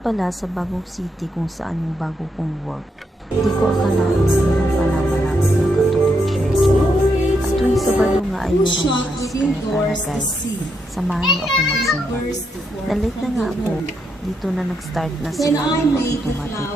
pala sa Bagong City kung saan yung bago kong work. Di ko akalain na meron pala malapit yung Catholic Church. At tuwing Sabado nga ay meron mas kaya guys, samahan niyo ako magsimba. Nalit na nga ako, dito na nag-start na sila ng dumating.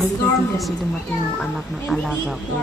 Late na din kasi dumating yung anak ng alaga ko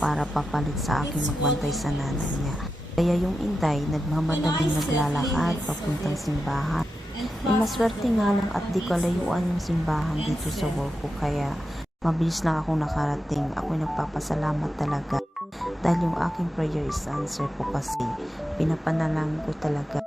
para papalit sa akin magbantay sa nanay niya. Kaya yung inday, nagmamadaling naglalakad papuntang simbahan. Maswerte nga lang at di kalayuan yung simbahan dito sa work ko kaya mabilis lang ako nakarating. Ako nagpapasalamat talaga dahil yung aking prayer is answer po kasi pinapanalangin ko talaga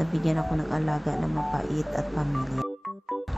nabigyan ako ng alaga na mapait at pamilya.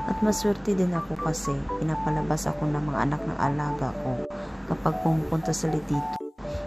At maswerte din ako kasi pinapalabas ako ng mga anak ng alaga ko kapag pumupunta sila dito.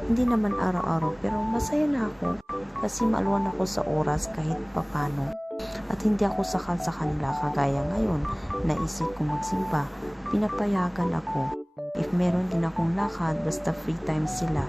Hindi naman araw-araw pero masaya na ako kasi maaluan ako sa oras kahit papano. At hindi ako sakal sa kanila kagaya ngayon. Naisip ko magsimba. Pinapayagan ako. If meron din akong lakad basta free time sila,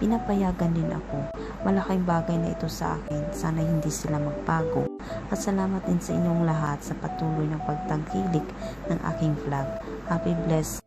pinapayagan din ako. Malaking bagay na ito sa akin. Sana hindi sila magbago. At salamat din sa inyong lahat sa patuloy ng pagtangkilik ng aking vlog. Happy blessed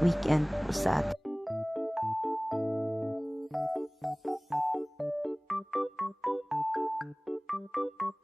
weekend po sa atin.